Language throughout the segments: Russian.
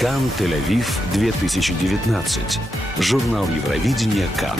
Кан Тель-Авив 2019. Журнал Евровидения Кан.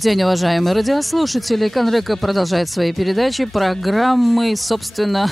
Добрый день, уважаемые радиослушатели. Конрека продолжает свои передачи, программы, собственно,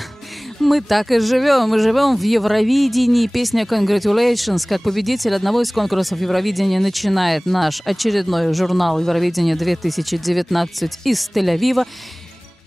мы так и живем. Мы живем в Евровидении. Песня Congratulations, как победитель одного из конкурсов Евровидения, начинает наш очередной журнал Евровидения 2019 из Тель-Авива.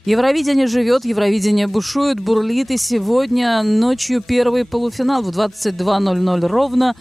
Евровидение живет, Евровидение бушует, бурлит, и сегодня ночью первый полуфинал в 22.00 ровно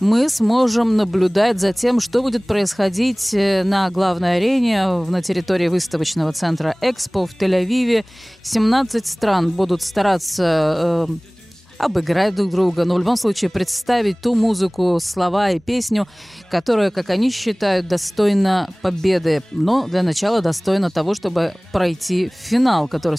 мы сможем наблюдать за тем, что будет происходить э, на главной арене на территории выставочного центра Экспо в Тель-Авиве. 17 стран будут стараться э, обыграть друг друга, но в любом случае представить ту музыку, слова и песню, которая, как они считают, достойна победы. Но для начала достойна того, чтобы пройти финал, который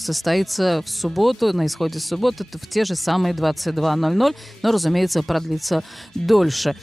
состоится в субботу, на исходе субботы, в те же самые 22.00, но, разумеется, продлится дольше.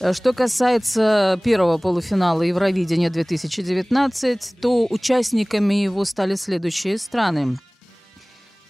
Э, Что касается первого полуфинала Евровидения 2019, то участниками его стали следующие страны.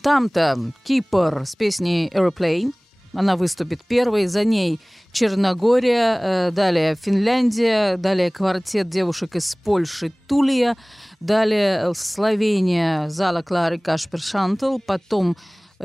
Там-то Кипр с песней «Airplane». Она выступит первой, за ней Черногория, э, далее Финляндия, далее квартет девушек из Польши Тулия, далее Словения Зала Клары Кашпер Шантл, потом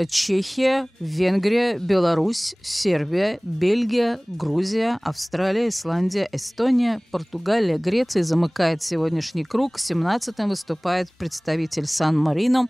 Чехия, Венгрия, Беларусь, Сербия, Бельгия, Грузия, Австралия, Исландия, Эстония, Португалия, Греция. Замыкает сегодняшний круг. 17-м выступает представитель Сан-Марино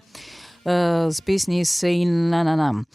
э, с песней «Сейн на на нам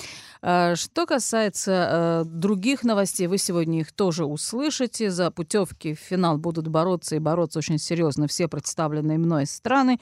Что касается э, других новостей, вы сегодня их тоже услышите. За путевки в финал будут бороться и бороться очень серьезно все представленные мной страны.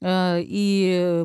Э, и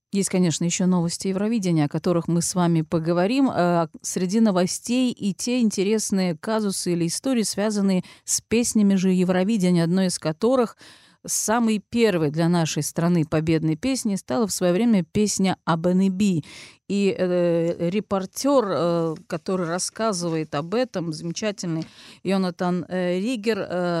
есть, конечно, еще новости Евровидения, о которых мы с вами поговорим. Э, Среди новостей и те интересные казусы или истории, связанные с песнями же Евровидения, одной из которых самой первой для нашей страны победной песней стала в свое время песня «Абанеби». И э, репортер, э, который рассказывает об этом, замечательный Йонатан э, Ригер, э,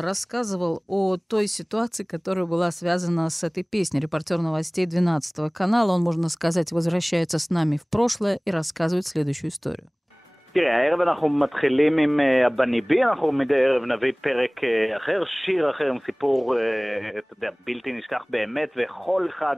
рассказывал о той ситуации, которая была связана с этой песней. Репортер новостей 12 канала, он, можно сказать, возвращается с нами в прошлое и рассказывает следующую историю. תראה, הערב אנחנו מתחילים עם uh, הבניבי, אנחנו מדי ערב נביא פרק uh, אחר, שיר אחר עם סיפור, uh, אתה יודע, בלתי נשכח באמת, וכל אחד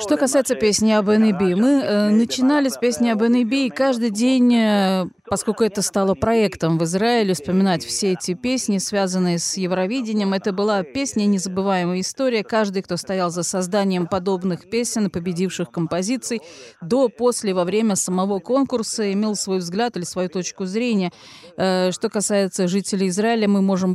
Что касается песни об Энеби, мы э, начинали с песни об Энеби, и каждый день, э, поскольку это стало проектом в Израиле, вспоминать все эти песни, связанные с Евровидением, это была песня «Незабываемая история». Каждый, кто стоял за созданием подобных песен, победивших композиций, до, после, во время самого конкурса имел свой взгляд или свою точку зрения. Э, что касается жителей Израиля, мы можем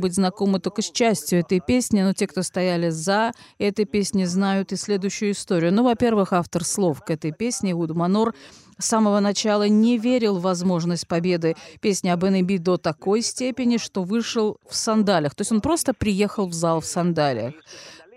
быть знакомы только с частью этой песни, но те, кто стояли за этой песни, знают и следующую историю. Ну, во-первых, автор слов к этой песне, Уд Манор, с самого начала не верил в возможность победы песни об NB до такой степени, что вышел в сандалях. То есть он просто приехал в зал в сандалиях.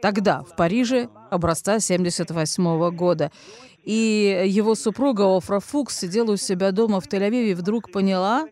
Тогда, в Париже, образца 78 года. И его супруга Офра Фукс сидела у себя дома в Тель-Авиве и вдруг поняла,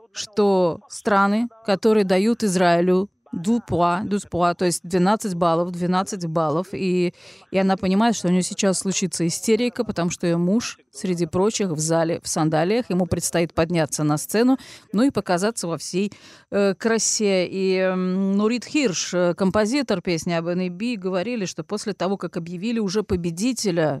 что страны, которые дают Израилю дупуа, дуспуа, то есть 12 баллов, 12 баллов. И, и она понимает, что у нее сейчас случится истерика, потому что ее муж, среди прочих, в зале в сандалиях. Ему предстоит подняться на сцену, ну и показаться во всей э, красе. И э, Нурит Хирш, э, композитор песни об NAB, говорили, что после того, как объявили уже победителя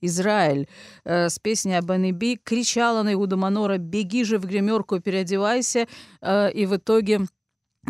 Израиль э, с песней об NAB, кричала на Иуда Манора «Беги же в гримерку, переодевайся!» э, И в итоге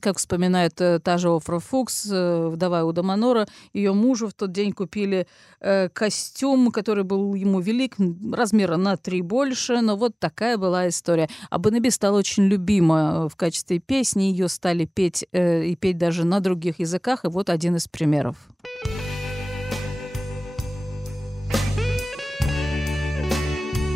как вспоминает э, та же Офра Фукс, э, вдова Уда Манора, ее мужу в тот день купили э, костюм, который был ему велик, размера на три больше, но вот такая была история. А Банаби стала очень любима в качестве песни, ее стали петь и петь даже на других языках, и вот один из примеров.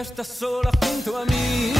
Estás sola junto a mí,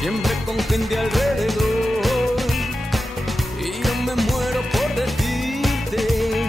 siempre con gente alrededor. Y yo me muero por decirte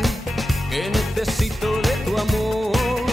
que necesito de tu amor.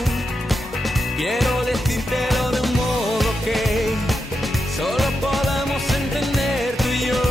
Quiero decírtelo de un modo que solo podamos entender tú y yo.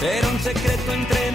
Será un secreto entre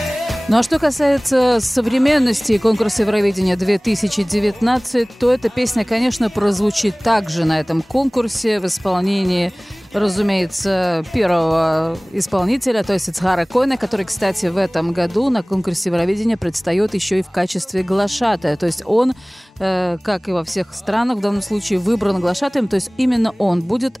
Ну а что касается современности конкурса Евровидения 2019, то эта песня, конечно, прозвучит также на этом конкурсе в исполнении разумеется, первого исполнителя, то есть Ицхара Койна, который, кстати, в этом году на конкурсе Евровидения предстает еще и в качестве глашатая. То есть он, э, как и во всех странах, в данном случае выбран глашатаем, то есть именно он будет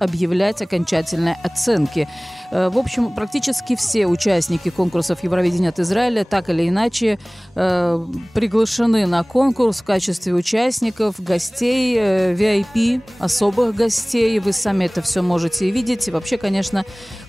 объявлять окончательные оценки. Э, в общем, практически все участники конкурсов Евровидения от Израиля так или иначе э, приглашены на конкурс в качестве участников, гостей, VIP, особых гостей. Вы сами это все можете видеть. И вообще, конечно,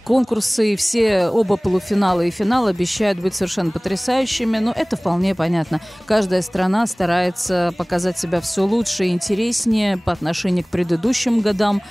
конкурсы, все оба полуфинала и финал обещают быть совершенно потрясающими, но это вполне понятно. Каждая страна старается показать себя все лучше и интереснее по отношению к предыдущим годам.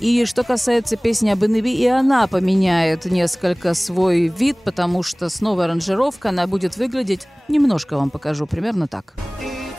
И что касается песни об Инеби, и она поменяет несколько свой вид, потому что с новой аранжировкой она будет выглядеть, немножко вам покажу, примерно так.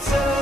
is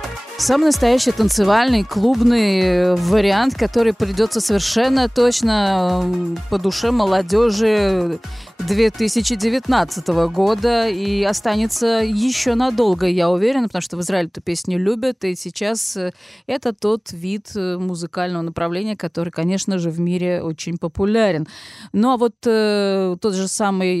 Самый настоящий танцевальный, клубный э, вариант, который придется совершенно точно по душе молодежи 2019 года и останется еще надолго, я уверена, потому что в Израиле эту песню любят, и сейчас э, это тот вид э, музыкального направления, который, конечно же, в мире очень популярен. Ну а вот э, тот же самый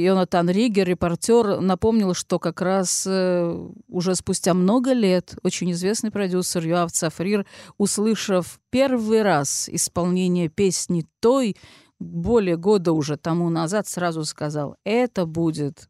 Йонатан Ригер, репортер, напомнил, что как раз э, уже спустя много лет очень известный продюсер Юав Цафрир, услышав первый раз исполнение песни той, более года уже тому назад, сразу сказал, это будет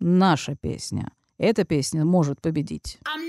наша песня. Эта песня может победить. I'm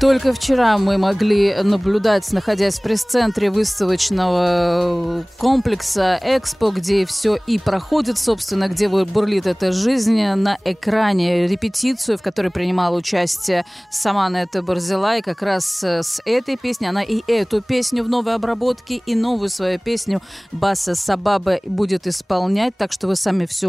Только вчера мы могли наблюдать, находясь в пресс-центре выставочного комплекса Экспо, где все и проходит, собственно, где бурлит эта жизнь, на экране репетицию, в которой принимала участие сама Нета Барзилай, как раз э, с этой песней. Она и эту песню в новой обработке, и новую свою песню Баса Сабаба будет исполнять, так что вы сами все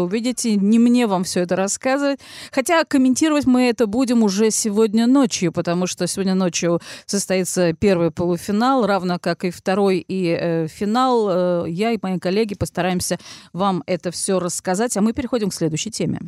увидите. Не мне вам все это рассказывать. Хотя комментировать мы это будем уже сегодня ночью, потому что сегодня ночью состоится первый полуфинал, равно как и второй и э, финал. Э, я и мои коллеги постараемся вам это все рассказать, а мы переходим к следующей теме.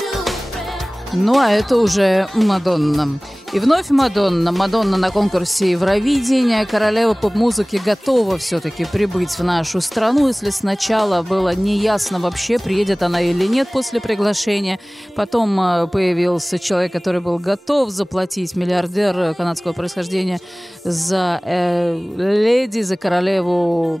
Ну, а это уже Мадонна. И вновь Мадонна. Мадонна на конкурсе Евровидения. Королева поп-музыки готова все-таки прибыть в нашу страну. Если сначала было неясно вообще, приедет она или нет после приглашения. Потом э, появился человек, который был готов заплатить, миллиардер э, канадского происхождения, за э, леди, за королеву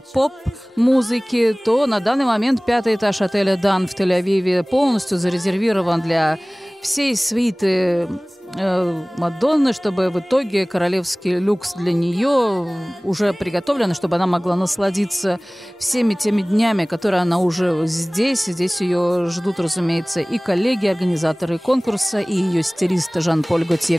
поп-музыки, то на данный момент пятый этаж отеля «Дан» в Тель-Авиве полностью зарезервирован для всей свиты э, Мадонны, чтобы в итоге королевский люкс для нее уже приготовлен, чтобы она могла насладиться всеми теми днями, которые она уже здесь. Здесь ее ждут, разумеется, и коллеги, организаторы конкурса, и ее стилист Жан-Поль Готье,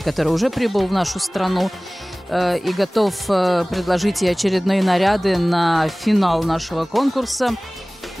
который уже прибыл в нашу страну э, и готов э, предложить ей очередные наряды на финал нашего конкурса.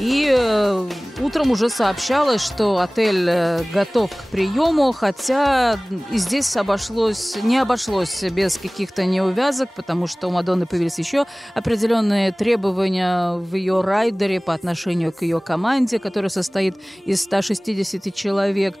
И э, утром уже сообщалось, что отель э, готов к приему, хотя и здесь обошлось, не обошлось без каких-то неувязок, потому что у Мадонны появились еще определенные требования в ее райдере по отношению к ее команде, которая состоит из 160 человек.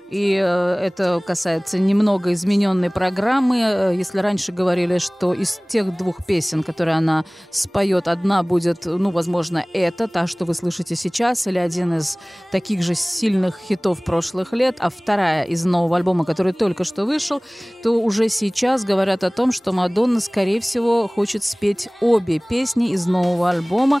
И э, это касается немного измененной программы. Э, Если раньше говорили, что из тех двух песен, которые она споет, одна будет, ну, возможно, это, та, что вы слышите сейчас, или один из таких же сильных хитов прошлых лет, а вторая из нового альбома, который только что вышел, то уже сейчас говорят о том, что Мадонна, скорее всего, хочет спеть обе песни из нового альбома,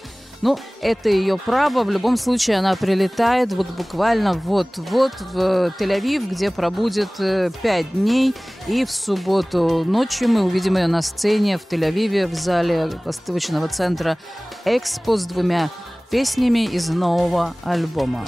ну, это ее право. В любом случае, она прилетает вот буквально вот-вот в Тель-Авив, где пробудет э, пять дней. И в субботу ночью мы увидим ее на сцене в Тель-Авиве в зале выставочного центра «Экспо» с двумя песнями из нового альбома.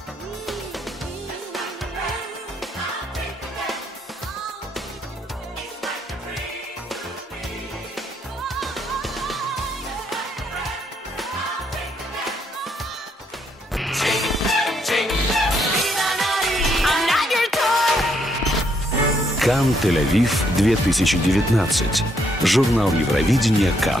Кан Тель-Авив 2019. Журнал Евровидения Кан.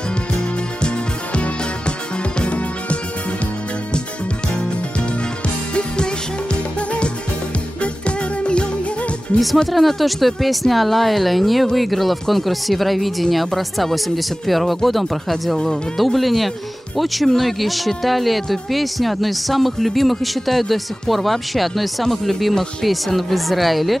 Несмотря на то, что песня Лайла не выиграла в конкурсе Евровидения образца 81 года, он проходил в Дублине, очень многие считали эту песню одной из самых любимых и считают до сих пор вообще одной из самых любимых песен в Израиле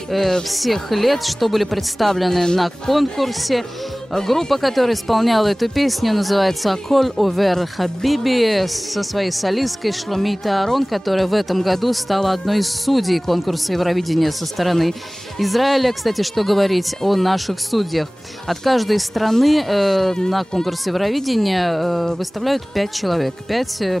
э, всех лет, что были представлены на конкурсе. Группа, которая исполняла эту песню, называется «Коль Овер Хабиби» со своей солисткой Шломита Арон, которая в этом году стала одной из судей конкурса Евровидения со стороны Израиля. Кстати, что говорить о наших судьях? От каждой страны э, на конкурс Евровидения э, выставляют пять человек, пять э,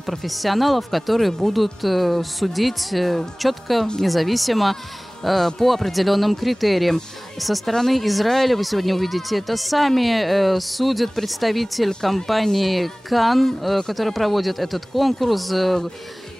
профессионалов, которые будут э, судить э, четко, независимо по определенным критериям. Со стороны Израиля, вы сегодня увидите это сами, э, судит представитель компании Кан, э, которая проводит этот конкурс, э,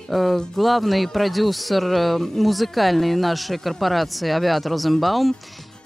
э, главный продюсер э, музыкальной нашей корпорации «Авиат Розенбаум»,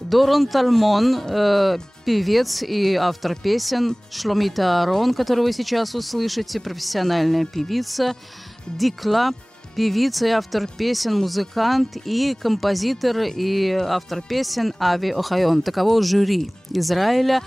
Дорон Тальмон, э, певец и автор песен, Шломита Арон, которую вы сейчас услышите, профессиональная певица, Дикла, певица и автор песен, музыкант и композитор и автор песен Ави Охайон. Таково жюри Израиля.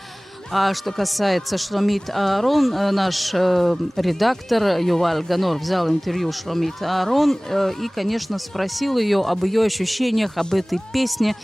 А что касается Шломит Аарон, э, наш э, редактор Юваль Ганор взял интервью Шломит Аарон э, и, конечно, спросил ее об ее ощущениях, об этой песне,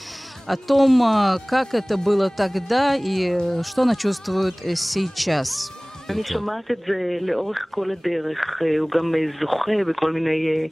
о том, как это было тогда и что она чувствует сейчас. אני שומעת את זה לאורך כל הדרך. אה, הוא גם אה, זוכה בכל מיני אה,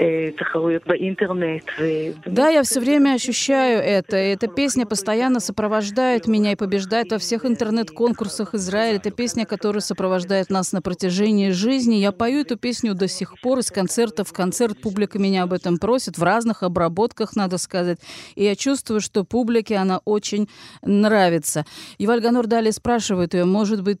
אה, תחרויות באינטרנט. ו- Да, я все время ощущаю это. И Эта песня постоянно сопровождает меня и побеждает во всех интернет-конкурсах Израиля. Это песня, которая сопровождает нас на протяжении жизни. Я пою эту песню до сих пор из концерта в концерт. Публика меня об этом просит, в разных обработках, надо сказать. И я чувствую, что публике она очень нравится. Юваль Ганор далее спрашивает ее, может быть,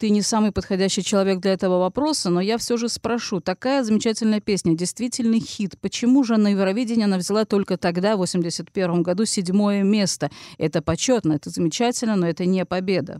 ты не самый подходящий человек для этого вопроса, но я все же спрошу. Такая замечательная песня, действительно хит. Почему же на Евровидении она взяла только тогда, в 81 году, седьмое место? Это почетно, это замечательно, но это не победа.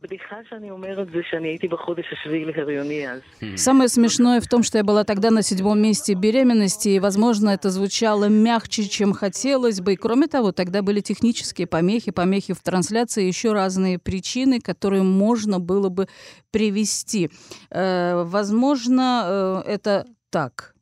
Хм. Самое смешное в том, что я была тогда на седьмом месте беременности, и, возможно, это звучало мягче, чем хотелось бы. И, кроме того, тогда были технические помехи, помехи в трансляции, еще разные причины, которые можно было бы привести. Э, возможно, э, это так.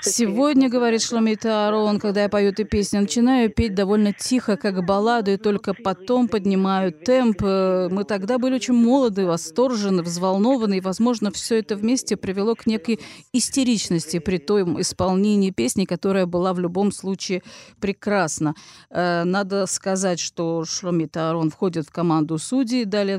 Сегодня, говорит Шломит Арон, когда я пою эту песню, начинаю петь довольно тихо, как балладу, и только потом поднимаю темп. Мы тогда были очень молоды, восторжены, взволнованы, и, возможно, все это вместе привело к некой истеричности при том исполнении песни, которая была в любом случае прекрасна. Э, надо сказать, что Шломит Арон входит в команду судей, далее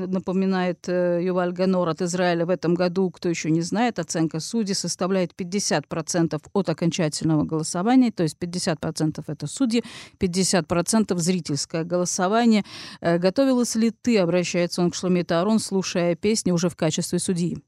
напоминает э, Юваль Ганор от Израиля в этом году, кто еще еще не знает, оценка судей составляет 50% от окончательного голосования, то есть 50% это судьи, 50% зрительское голосование. Э, готовилась ли ты, обращается он к Шламиту Тарон, слушая песни уже в качестве судьи?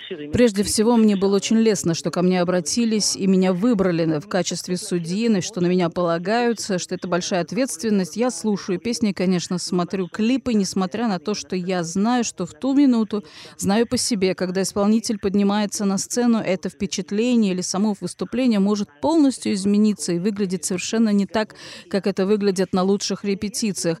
Прежде всего, мне было очень лестно, что ко мне обратились и меня выбрали в качестве судьи, что на меня полагаются, что это большая ответственность. Я слушаю песни, конечно, смотрю клипы, несмотря на то, что я знаю, что в ту минуту, знаю по себе, когда исполнитель поднимается на сцену, это впечатление или само выступление может полностью измениться и выглядеть совершенно не так, как это выглядит на лучших репетициях.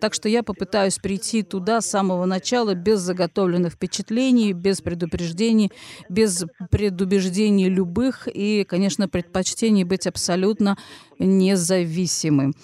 Так что я попытаюсь прийти туда с самого начала без заготовленных впечатлений, без предупреждений, без предубеждений любых и, конечно, предпочтений быть абсолютно независимым.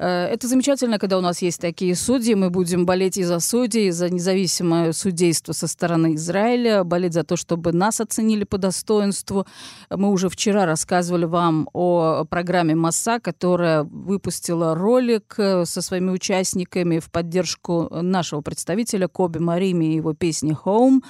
Э, Это замечательно, когда у нас есть такие судьи. Мы будем болеть и за судей, и за независимое судейство со стороны Израиля, болеть за то, чтобы нас оценили по достоинству. Мы уже вчера рассказывали вам о программе МАСА, которая выпустила ролик э, со своими участниками в поддержку нашего представителя Коби Марими и его песни «Home»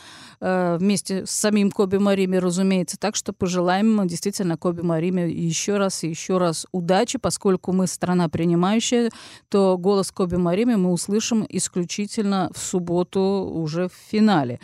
вместе с самим Коби Марими, разумеется. Так что пожелаем действительно Коби Марими еще раз и еще раз удачи, поскольку мы страна принимающая, то голос Коби Марими мы услышим исключительно в субботу уже в финале.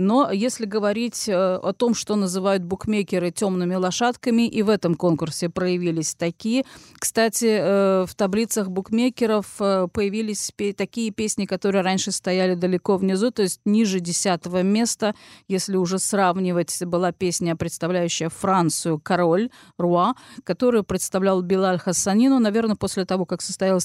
Но если говорить э, о том, что называют букмекеры темными лошадками, и в этом конкурсе проявились такие. Кстати, э, в таблицах букмекеров э, появились такие песни, которые раньше стояли далеко внизу, то есть ниже десятого места. Если уже сравнивать, была песня, представляющая Францию «Король» Руа, которую представлял Билаль Хассанину, наверное, после того, как состоялась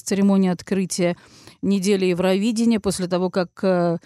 церемония открытия недели Евровидения, после того, как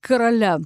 короля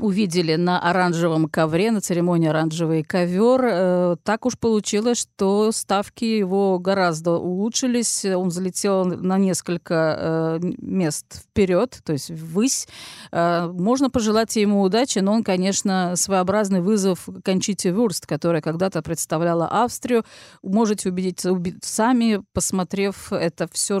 увидели на оранжевом ковре, на церемонии оранжевый ковер. Э, так уж получилось, что ставки его гораздо улучшились. Он залетел на несколько э, мест вперед, то есть ввысь. Э, можно пожелать ему удачи, но он, конечно, своеобразный вызов Кончите Вюрст, которая когда-то представляла Австрию. Можете убедиться сами, посмотрев это все,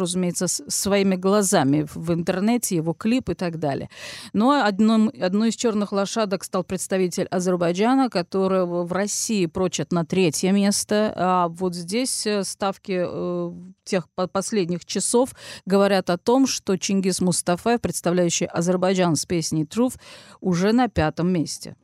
разумеется, своими глазами в интернете, его клип и так далее. Но одном, одной из черных лошадок стал представитель Азербайджана, которого в России прочат на третье место. А вот здесь э, ставки э, тех по- последних часов говорят о том, что Чингис Мустафаев, представляющий Азербайджан с песней «Truth», уже на пятом месте.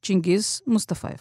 Чингис Мустафаев.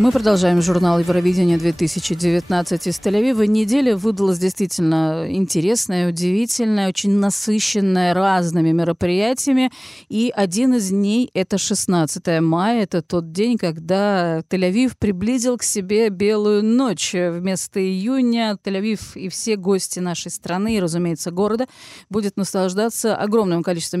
Мы продолжаем журнал Евровидения 2019 из Тель-Авива. Неделя выдалась действительно интересная, удивительная, очень насыщенная разными мероприятиями. И один из дней – это 16 мая. Это тот день, когда Тель-Авив приблизил к себе Белую ночь. Вместо июня Тель-Авив и все гости нашей страны, и, разумеется, города, будет наслаждаться огромным количеством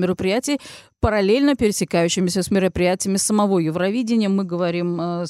мероприятий, параллельно пересекающимися с мероприятиями самого Евровидения. Мы говорим э,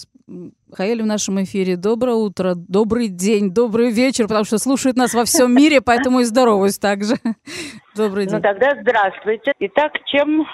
Хаэль в нашем эфире. Доброе утро, добрый день, добрый вечер, потому что слушают нас во всем мире, поэтому и здороваюсь также. Добрый Ну день. тогда здравствуйте. Итак, чем,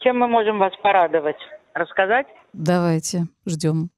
чем мы можем вас порадовать? Рассказать? Давайте, ждем.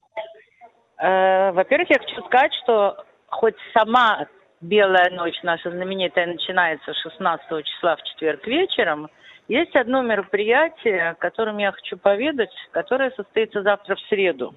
Э, во-первых, я хочу сказать, что хоть сама Белая ночь наша знаменитая начинается 16 числа в четверг вечером, есть одно мероприятие, о котором я хочу поведать, которое состоится завтра в среду.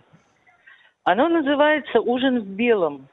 Оно называется «Ужин в белом».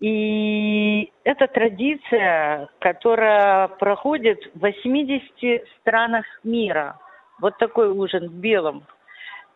И это традиция, которая проходит в 80 странах мира. Вот такой ужин в белом.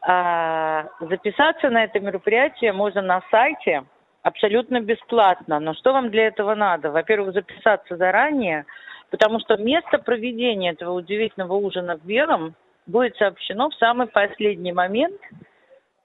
А, записаться на это мероприятие можно на сайте абсолютно бесплатно. Но что вам для этого надо? Во-первых, записаться заранее, потому что место проведения этого удивительного ужина в белом будет сообщено в самый последний момент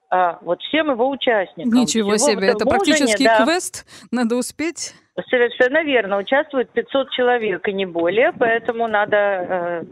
а, вот всем его участникам. Ничего Всего себе, это практически да, квест, надо успеть. Совершенно верно. Участвует 500 человек и не более, поэтому надо, э,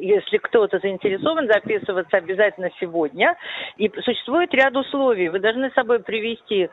если кто-то заинтересован, записываться обязательно сегодня. И существует ряд условий. Вы должны с собой привезти э,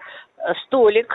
столик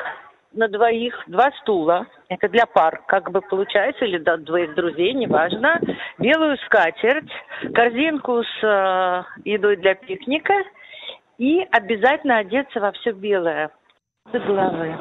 на двоих, два стула. Это для пар, как бы получается, или для двоих друзей, неважно. Белую скатерть, корзинку с э, едой для пикника и обязательно одеться во все белое. До головы.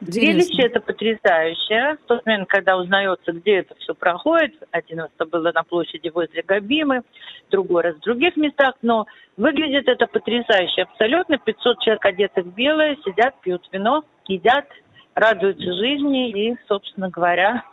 Зрелище Интересно. это потрясающе. В тот момент, когда узнается, где это все проходит, один раз это было на площади возле Габимы, другой раз в других местах, но выглядит это потрясающе. Абсолютно 500 человек одетых в белое, сидят, пьют вино, едят, радуются жизни и, собственно говоря,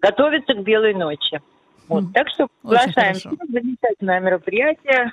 готовятся к белой ночи. Вот. Так что приглашаем. Замечательное мероприятие.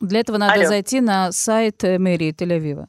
Для этого надо Алло. зайти на сайт э, мэрии Тель-Авива.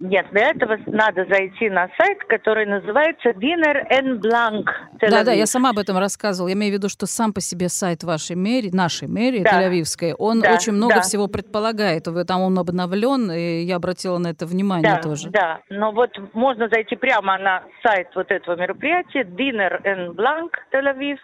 Нет, для этого надо зайти на сайт, который называется Dinner en Blanc. Tel Да, да, я сама об этом рассказывала. Я имею в виду, что сам по себе сайт вашей мэрии, нашей мэрии Да. Тель-Авивской, он Да, очень много да. всего предполагает. Там он обновлен, и я обратила на это внимание Да, тоже. да, но вот можно зайти прямо на сайт вот этого мероприятия Dinner Blanc Tel Aviv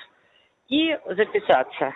и записаться.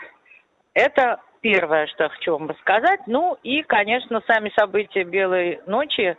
Это первое, что хочу вам рассказать. Ну и, конечно, сами события Белой ночи,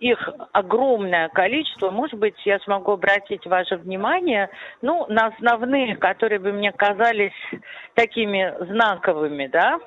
их огромное количество. Может быть, я смогу обратить ваше внимание, ну, на основные, которые бы мне казались такими знаковыми, да.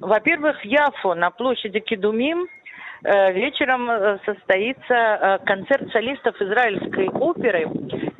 Во-первых, в Яфо на площади Кедумим вечером э, состоится э, концерт солистов израильской оперы,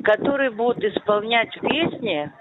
которые будут исполнять песни,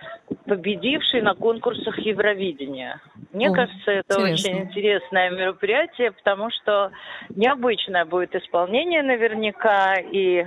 победившие на конкурсах Евровидения. Мне О, кажется, это интересно. очень интересное мероприятие, потому что необычное будет исполнение наверняка, и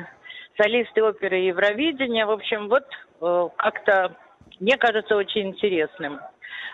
солисты оперы Евровидения, в общем, вот э, как-то, мне кажется, очень интересным.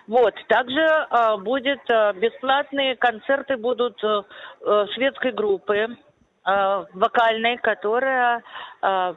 Вот, также э, будет э, бесплатные концерты будут э, э, шведской группы э, вокальной, которая, э,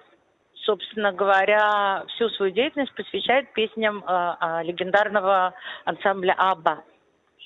собственно говоря, всю свою деятельность посвящает песням э, э, легендарного ансамбля Абба.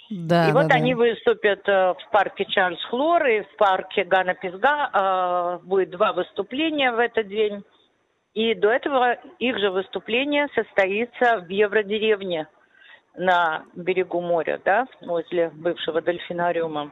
Да, И да, вот да. они выступят э, в парке Чарльз Хлор и в парке Гана Пизга. Э, Будет два выступления в этот день. И до этого их же выступление состоится в Евродеревне на берегу моря, да, возле бывшего дельфинариума.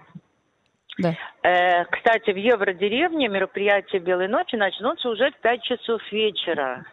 Да. Э, кстати, в Евродеревне мероприятия Белой ночи начнутся уже в 5 часов вечера.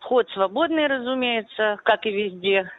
Вход свободный, разумеется, как и везде.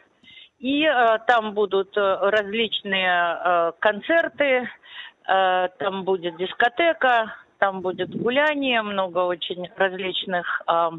И э, там будут э, различные э, концерты, э, там будет дискотека, там будет гуляние, много очень различных э,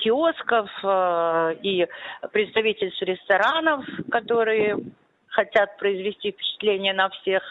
киосков э, и представительств ресторанов, которые хотят произвести впечатление на всех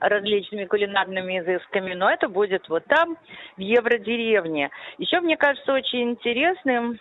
различными кулинарными изысками, но это будет вот там, в Евродеревне. Еще, мне кажется, очень интересным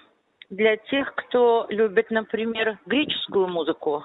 для тех, кто любит, например, греческую музыку,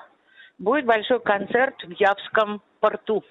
будет большой концерт в Явском порту.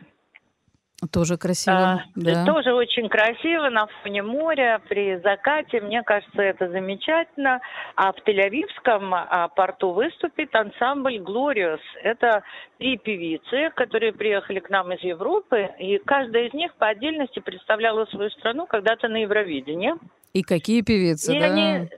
Тоже красиво. А, да. Тоже очень красиво на фоне моря, при закате. Мне кажется, это замечательно. А в Тель-Авивском а, порту выступит ансамбль «Глориус». Это три певицы, которые приехали к нам из Европы. И каждая из них по отдельности представляла свою страну когда-то на Евровидении. И какие певицы, И да? они,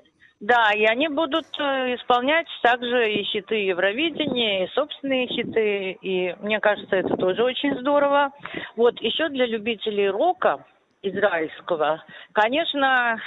да, и они будут э, исполнять также и хиты Евровидения, и собственные хиты. И мне кажется, это тоже очень здорово. Вот еще для любителей рока израильского, конечно,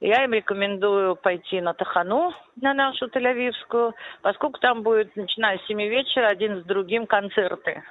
я им рекомендую пойти на Тахану, на нашу Тель-Авивскую, поскольку там будет, начиная с 7 вечера, один с другим концерты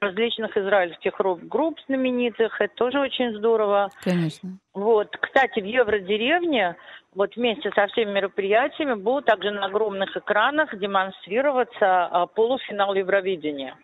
различных израильских рок-групп знаменитых. Это тоже очень здорово. Конечно. Вот, кстати, в Евродеревне вот вместе со всеми мероприятиями будут также на огромных экранах демонстрироваться а, полуфинал Евровидения,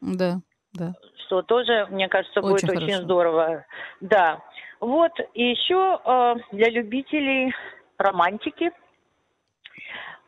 Да, да. что тоже, мне кажется, будет Очень очень хорошо. здорово. Да. Вот, и еще а, для любителей романтики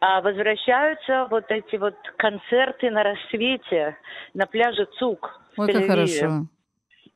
а, возвращаются вот эти вот концерты на рассвете на пляже Цук в Ой, как хорошо.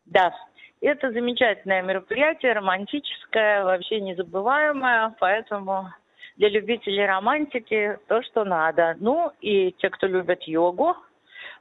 Да, это замечательное мероприятие, романтическое, вообще незабываемое, поэтому для любителей романтики то, что надо. Ну и те, кто любит йогу,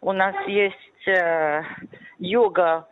у нас есть э, йога,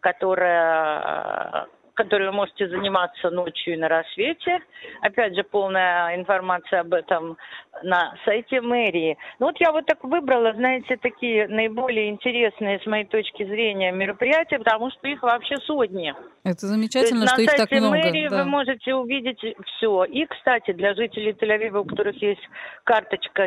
которая которой вы можете заниматься ночью и на рассвете. Опять же, полная информация об этом на сайте мэрии. Ну вот я вот так выбрала, знаете, такие наиболее интересные с моей точки зрения мероприятия, потому что их вообще сотни. Это То замечательно, что на их так сайте много. мэрии да. вы можете увидеть все. И, кстати, для жителей Тель-Авива, у которых есть карточка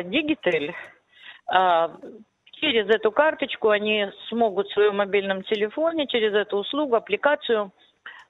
Digital, а, через эту карточку они смогут в своем мобильном телефоне, через эту услугу, аппликацию,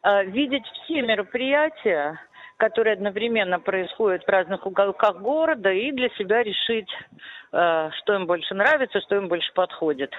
видеть все мероприятия, которые одновременно происходят в разных уголках города, и для себя решить, э, что им больше нравится, что им больше подходит.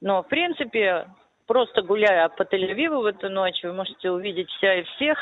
Но, в принципе, просто гуляя по Тель-Авиву в эту ночь, вы можете увидеть вся и всех,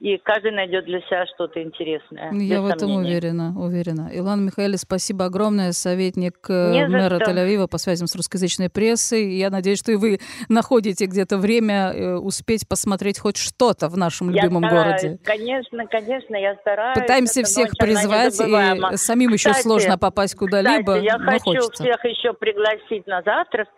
и каждый найдет для себя что-то интересное. Ну, Я в этом сомнений. уверена, уверена. Илан Михаэль, спасибо огромное, советник э, Не мэра. Тель-Авива по связям с русскоязычной прессой. Я надеюсь, что и вы находите где-то время э, успеть посмотреть хоть что-то в нашем Я любимом стараюсь, городе. Конечно, конечно, я стараюсь. Пытаемся Эта всех призвать, и самим еще Кстати, сложно попасть куда-либо, я хочу хочется. всех еще пригласить на завтра, в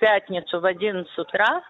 пятницу, в 11 утра,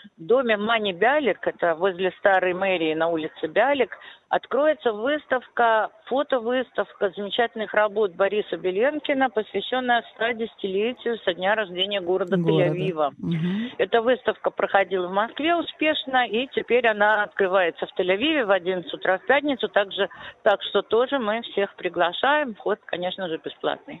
доме Мани Бялик, это возле старой мэрии на улице Бялик, откроется выставка, фотовыставка замечательных работ Бориса Беленкина, посвященная 110-летию со дня рождения города, Города. Тель-Авива. Мгм. Эта выставка проходила в Москве успешно, и теперь она открывается в Тель-Авиве в 11 утра в пятницу. Также, так что тоже мы всех приглашаем. Вход, конечно же, бесплатный.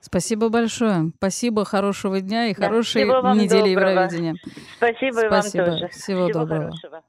Спасибо большое. Спасибо, хорошего дня и Да, хорошей всего вам недели доброго. Евровидения. Спасибо, и Спасибо. вам тоже. Всего доброго. хорошего.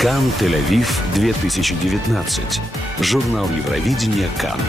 Кан Тель-Авив 2019. Журнал Евровидения Кан.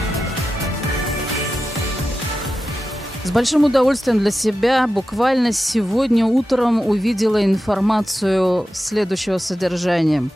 С большим удовольствием для себя буквально сегодня утром увидела информацию следующего содержания.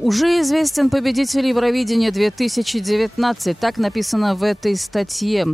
Уже известен победитель Евровидения 2019, так написано в этой статье.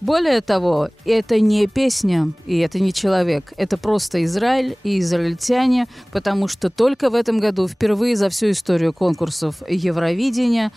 Более того, это не песня, и это не человек, это просто Израиль и израильтяне, потому что только в этом году впервые за всю историю конкурсов Евровидения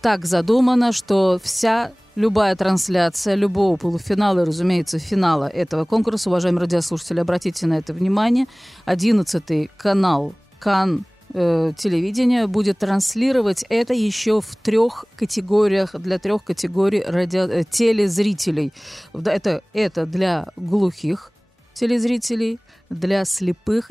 так задумано, что вся любая трансляция любого полуфинала и, разумеется, финала этого конкурса, уважаемые радиослушатели, обратите на это внимание, 11 канал Кан э, телевидения будет транслировать это еще в трех категориях, для трех категорий радио, э, телезрителей. Это, это для глухих телезрителей, для слепых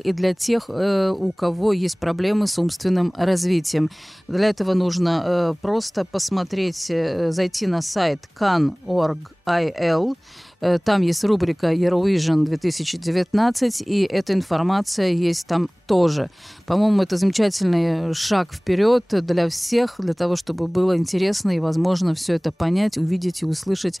и для тех, э, у кого есть проблемы с умственным развитием. Для этого нужно э, просто посмотреть, э, зайти на сайт can.org.il. Э, Там есть рубрика Eurovision 2019, и эта информация есть там тоже. По-моему, это замечательный шаг вперед для всех, для того, чтобы было интересно и возможно все это понять, увидеть и услышать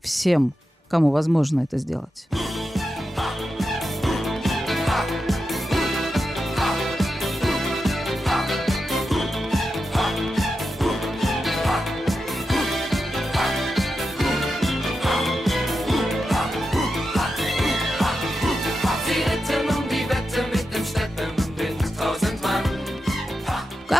всем, кому возможно это сделать.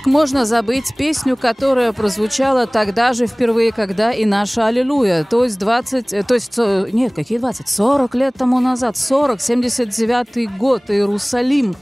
Как можно забыть песню, которая прозвучала тогда же впервые, когда и наша «Аллилуйя», то есть 20, э, то есть, нет, какие 20, 40 лет тому назад, 40, 79 год, Иерусалим.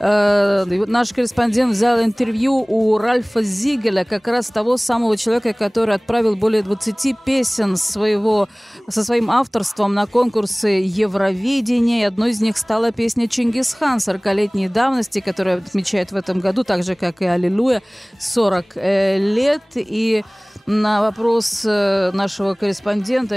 Э, наш корреспондент взял интервью у Ральфа Зигеля, как раз того самого человека, который отправил более 20 песен своего, со своим авторством на конкурсы Евровидения. И одной из них стала песня «Чингисхан» 40-летней давности, которая отмечает в этом году, так же, как и «Аллилуйя», 40 э, лет. И на вопрос э, нашего корреспондента,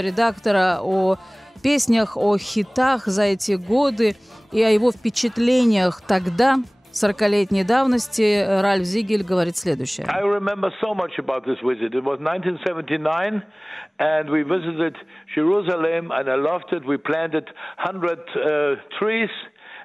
редактора о песнях, о хитах за эти годы и о его впечатлениях тогда, 40-летней давности, Ральф Зигель говорит следующее. I remember so much about this visit. It was 1979, and we visited Jerusalem, and I loved it. We planted 100 uh, trees,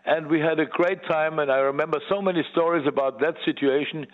and we had a great time. And I remember so many stories about that situation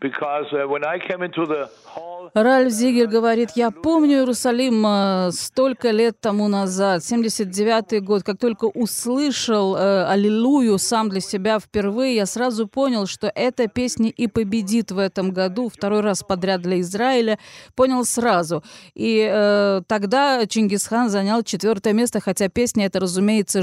because uh, when I came into the hall, Ральф Зигель говорит, я помню Иерусалим э, столько лет тому назад, 79-й год, как только услышал э, «Аллилуйю» сам для себя впервые, я сразу понял, что эта песня и победит в этом году, второй раз подряд для Израиля, понял сразу. И э, тогда Чингисхан занял четвертое место, хотя песня эта, разумеется,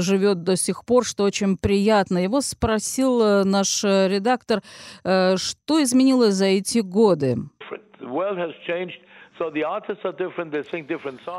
живет до сих пор, что очень приятно. Его спросил э, наш редактор, э, что изменилось за эти годы.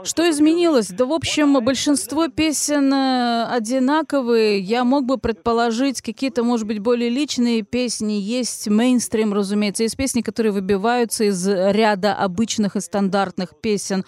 Что изменилось? Да, в общем, большинство песен э, одинаковые. Я мог бы предположить какие-то, может быть, более личные песни. Есть мейнстрим, разумеется. Есть песни, которые выбиваются из ряда обычных и стандартных песен.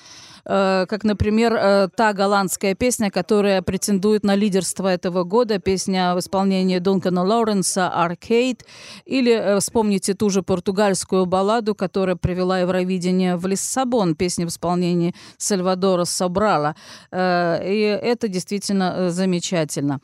Э, Как, например, э, та голландская песня, которая претендует на лидерство этого года, песня в исполнении Дункана Лоуренса «Arcade». Или э, вспомните ту же португальскую балладу, которая привела Евровидение в Лиссабон, песня в исполнении Сальвадора Собрала. И это действительно замечательно.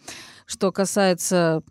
Что касается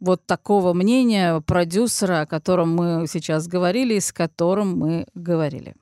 вот такого мнения продюсера, о котором мы сейчас говорили, и с которым мы говорили.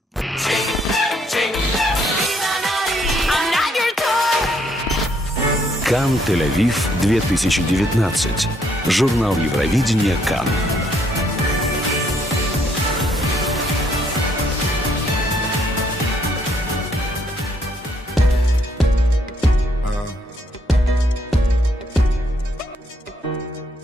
Кан Тель-Авив 2019. Журнал Евровидения Кан.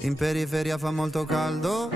In periferia fa molto caldo.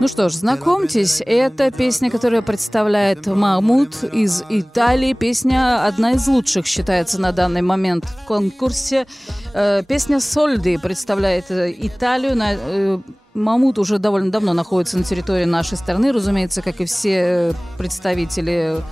Ну что ж, знакомьтесь, это песня, которая представляет Махмуд из Италии. Песня одна из лучших считается на данный момент в конкурсе. Э, Песня Сольды представляет э, Италию. Э, Мамут уже довольно давно находится на территории нашей страны, разумеется, как и все представители,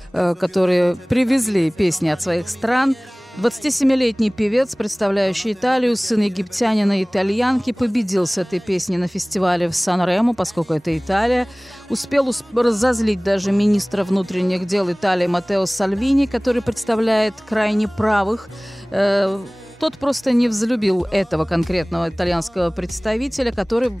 которые привезли песни от своих стран. 27-летний певец, представляющий Италию, сын египтянина и итальянки, победил с этой песней на фестивале в Сан-Ремо, поскольку это Италия. Успел усп- разозлить даже министра внутренних дел Италии Матео Сальвини, который представляет крайне правых. Э, тот просто не взлюбил этого конкретного итальянского представителя, который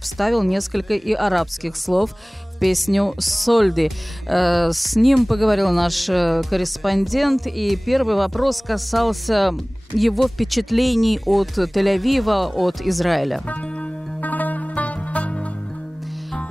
вставил несколько и арабских слов в песню «Сольди». Э, С ним поговорил наш э, корреспондент, и первый вопрос касался его впечатлений от Тель-Авива, от Израиля.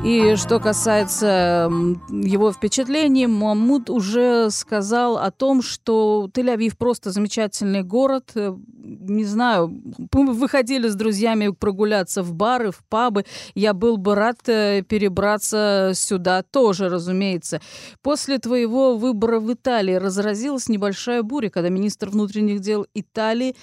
И что касается его впечатлений, Мамут уже сказал о том, что Тель-Авив просто замечательный город. Э, Не знаю, мы выходили с друзьями прогуляться в бары, в пабы. Я был бы рад э, перебраться сюда тоже, разумеется. После твоего выбора в Италии разразилась небольшая буря, когда министр внутренних дел Италии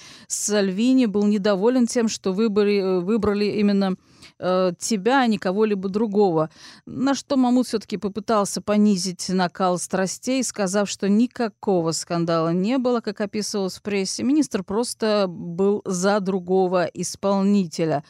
Сальвини был недоволен тем, что выборы, выбрали именно э, тебя, а не кого-либо другого. На что Мамут все-таки попытался понизить накал страстей, сказав, что никакого скандала не было, как описывалось в прессе. Министр просто был за другого исполнителя.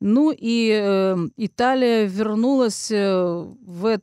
Ну и э, Италия вернулась э, в,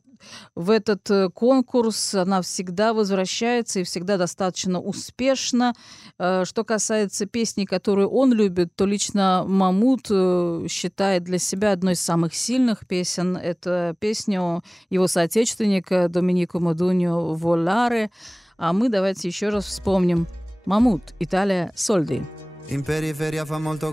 в этот э, конкурс. Она всегда возвращается и всегда достаточно успешно. Э, что касается песни, которую он любит, то лично Мамут э, считает для себя одной из самых сильных песен. Это песня его соотечественника Доминико Мадуньо «Воларе». А мы давайте еще раз вспомним. Мамут, Италия, Сольди. In periferia fa molto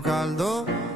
caldo.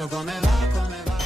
va. Adesso come va, come va.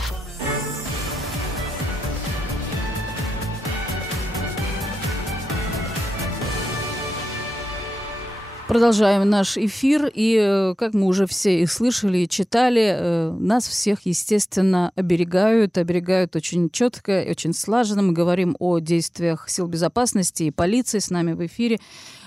Продолжаем наш эфир, и, э, как мы уже все и слышали, и читали, э, нас всех, естественно, оберегают, оберегают очень четко, и очень слаженно. Мы говорим о действиях сил безопасности и полиции. С нами в эфире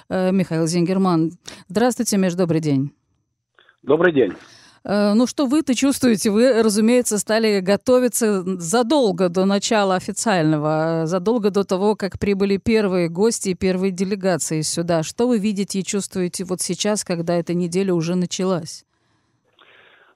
э, Михаил Зингерман. Здравствуйте, Меж, добрый день. Добрый день. Э, Ну, что вы-то чувствуете? Вы, разумеется, стали готовиться задолго до начала официального, э, задолго до того, как прибыли первые гости и первые делегации сюда. Что вы видите и чувствуете вот сейчас, когда эта неделя уже началась?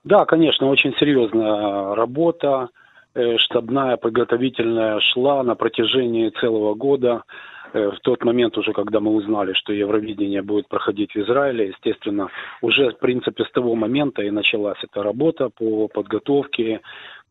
Да, конечно, очень серьезная работа, э, штабная, подготовительная шла на протяжении целого года. Э, В тот момент уже, когда мы узнали, что Евровидение будет проходить в Израиле, естественно, уже, в принципе, с того момента и началась эта работа по подготовке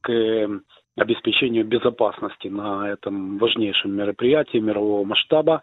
к э, обеспечению безопасности на этом важнейшем мероприятии мирового масштаба.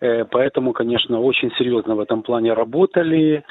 Э, Поэтому, конечно, очень серьезно в этом плане работали.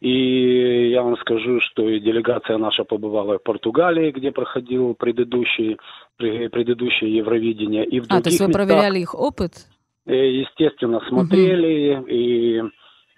И я вам скажу, что и делегация наша побывала в Португалии, где проходил предыдущий, пре- предыдущее Евровидение. И в А, то есть вы местах. проверяли их опыт? Э, естественно, смотрели, и,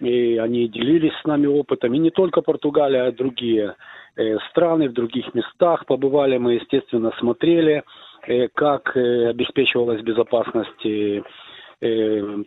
и они делились с нами опытом. И не только Португалия, а другие э, страны, в других местах побывали. Мы, естественно, смотрели, э, как обеспечивалась безопасность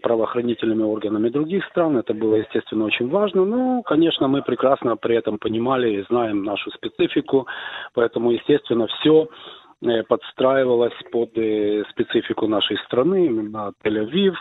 правоохранительными органами других стран. Это было, естественно, очень важно. Но, конечно, мы прекрасно при этом понимали и знаем нашу специфику. Поэтому, естественно, все подстраивалась под э, специфику нашей страны, именно Тель-Авив.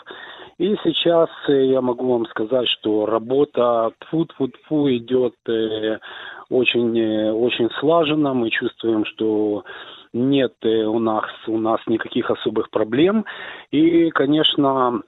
И сейчас э, я могу вам сказать, что работа тфу-тфу-тфу идет э, очень, э, очень слаженно. Мы чувствуем, что нет э, у нас, у нас никаких особых проблем. И, конечно,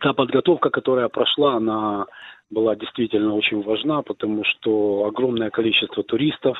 та подготовка, которая прошла, она была действительно очень важна, потому что огромное количество туристов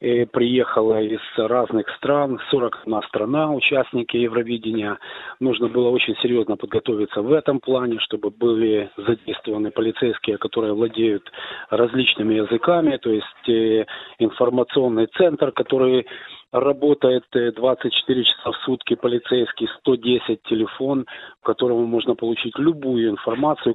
э, приехало из разных стран, 41 страна, участники Евровидения. Нужно было очень серьезно подготовиться в этом плане, чтобы были задействованы полицейские, которые владеют различными языками, то есть э, информационный центр, который работает э, 24 часа в сутки полицейский, 110 телефон, в котором можно получить любую информацию,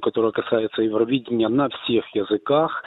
которая касается Евровидения на всех языках.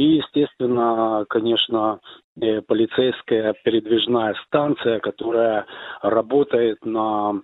И, естественно, конечно, э, полицейская передвижная станция, которая работает на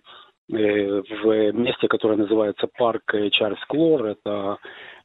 э, в месте, которое называется парк э, Чарльз Клор, это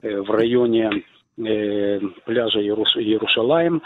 в районе пляжа Иерушалаем.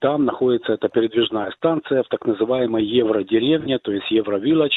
Там находится эта передвижная станция в так называемой Евродеревне, то есть Евровиллидж,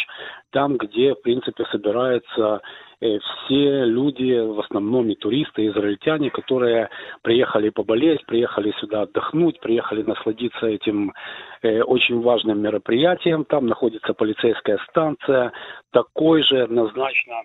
там, где, в принципе, собираются э, все люди, в основном и туристы, израильтяне, которые приехали поболеть, приехали сюда отдохнуть, приехали насладиться этим э, очень важным мероприятием. Там находится полицейская станция, такой же однозначно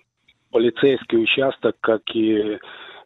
полицейский участок, как и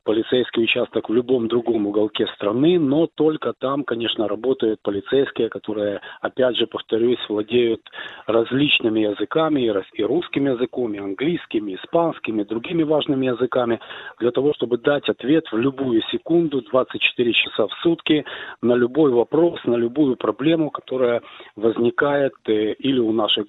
полицейский участок в любом другом уголке страны, но только там, конечно, работают полицейские, которые, опять же, повторюсь, владеют различными языками, и рус- и русским языком, и английским, и испанским, и другими важными языками, для того, чтобы дать ответ в любую секунду, 24 часа в сутки, на любой вопрос, на любую проблему, которая возникает э, или у наших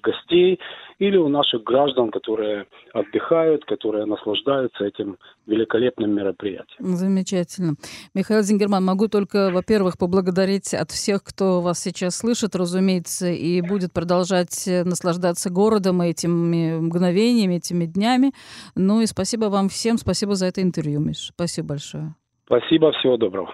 гостей, или у наших граждан, которые отдыхают, которые наслаждаются этим великолепным мероприятием. Замечательно. Михаил Зингерман, могу только, во-первых, поблагодарить от всех, кто вас сейчас слышит, разумеется, и будет продолжать э, наслаждаться городом и этими мгновениями, этими днями. Ну и спасибо вам всем, спасибо за это интервью, Миш. Спасибо большое. Спасибо, всего доброго.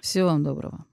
Всего вам доброго.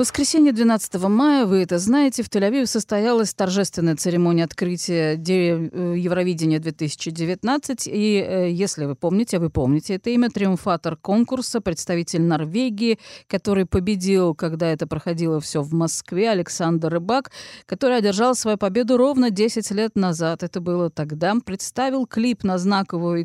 В воскресенье 12 мая, вы это знаете, в Тель-Авиве состоялась торжественная церемония открытия э, Евровидения 2019. И э, если вы помните, вы помните это имя, триумфатор конкурса, представитель Норвегии, который победил, когда это проходило все в Москве, Александр Рыбак, который одержал свою победу ровно 10 лет назад. Это было тогда. Представил клип на знаковую и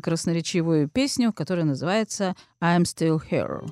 красноречивую песню, которая называется «I'm Still Here».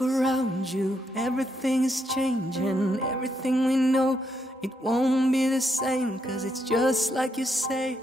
Around you, everything is changing. Everything we know, it won't be the same. Cause it's just like you say,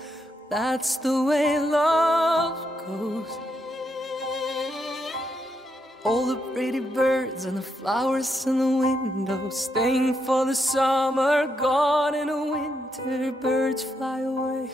that's the way love goes. All the pretty birds and the flowers in the window, staying for the summer, gone in the winter. Birds fly away,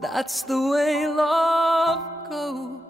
that's the way love goes.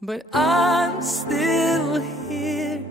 But I'm still here.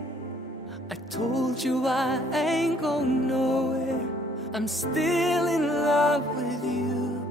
I told you I ain't going nowhere. I'm still in love with you.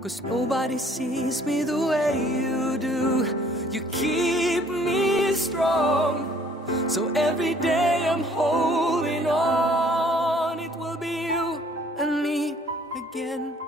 Cause nobody sees me the way you do. You keep me strong. So every day I'm holding on. It will be you and me again.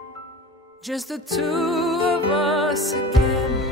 Just the two of us again.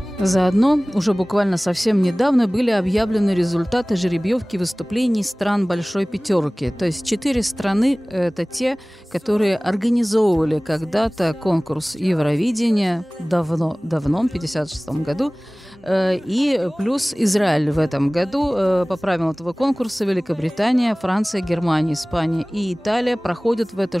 Заодно уже буквально совсем недавно были объявлены результаты жеребьевки выступлений стран Большой Пятерки. То есть четыре страны – это те, которые организовывали когда-то конкурс Евровидения давно, давно, в 1956 году. Э, И плюс Израиль в этом году э, по правилам этого конкурса Великобритания, Франция, Германия, Испания и Италия проходят в это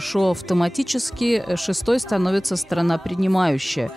шоу автоматически. Шестой становится страна принимающая.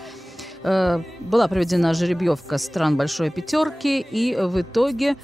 Э, была проведена жеребьевка стран Большой Пятерки, и в итоге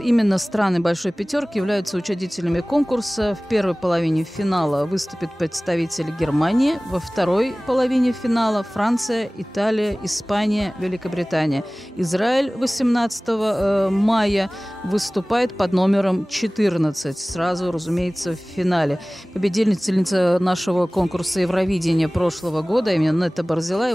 именно страны Большой Пятерки являются учредителями конкурса. В первой половине финала выступит представитель Германии, во второй половине финала Франция, Италия, Испания, Великобритания. Израиль 18 э, мая выступает под номером 14, сразу, разумеется, в финале. Победительница нашего конкурса Евровидения прошлого года, именно Нета Барзилай,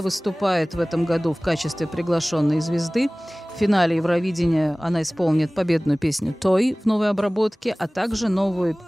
выступает в этом году в качестве приглашенной звезды. В финале Евровидения она исполнит победную песню «Той» в новой обработке, а также новую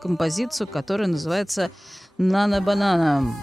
композицию, которая называется «Нана Банана».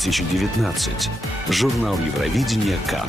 2019. Журнал Евровидения Кан.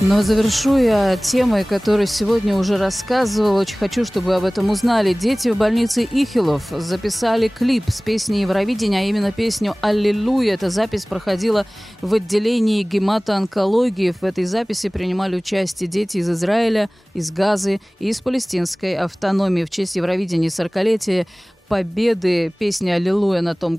Но завершу я темой, которую сегодня уже рассказывал. Очень хочу, чтобы вы об этом узнали. Дети в больнице Ихилов записали клип с песней Евровидения, а именно песню «Аллилуйя». Эта запись проходила в отделении гематоонкологии. В этой записи принимали участие дети из Израиля, из Газы и из палестинской автономии. В честь Евровидения 40-летия победы песни «Аллилуйя» на том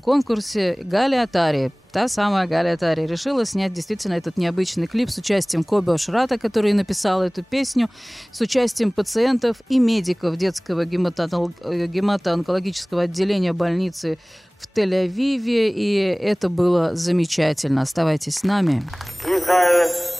конкурсе Галя Атари, та самая Галя Атари, решила снять действительно этот необычный клип с участием Коби Ошрата, который написал эту песню, с участием пациентов и медиков детского э, гематоонкологического отделения больницы в Тель-Авиве, и это было замечательно. Оставайтесь с нами. Israel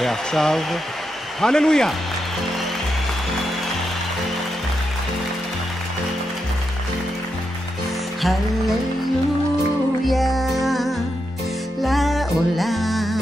ועכשיו, הללויה! הללויה לעולם.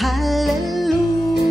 הללויה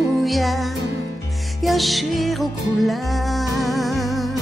ישירו כולם.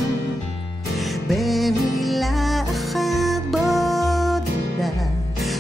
במילה אחת בודדה,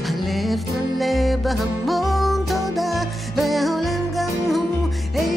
הלב מלא בהמון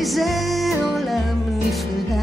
איזה עולם נפלא.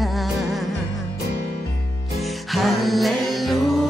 הללויה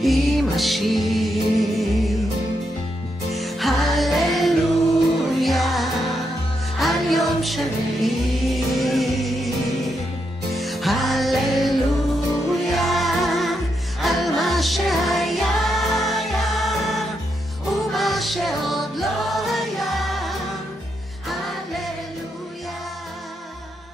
עם השיר.